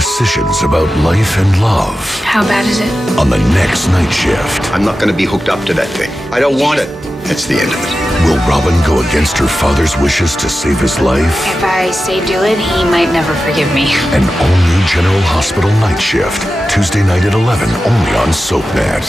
decisions about life and love How bad is it? on the next night shift. I'm not going to be hooked up to that thing. I don't want it. That's the end of it. Will Robin go against her father's wishes to save his life? If I say do it, he might never forgive me. An all new General Hospital night shift. Tuesday night at 11, only on SoapNet.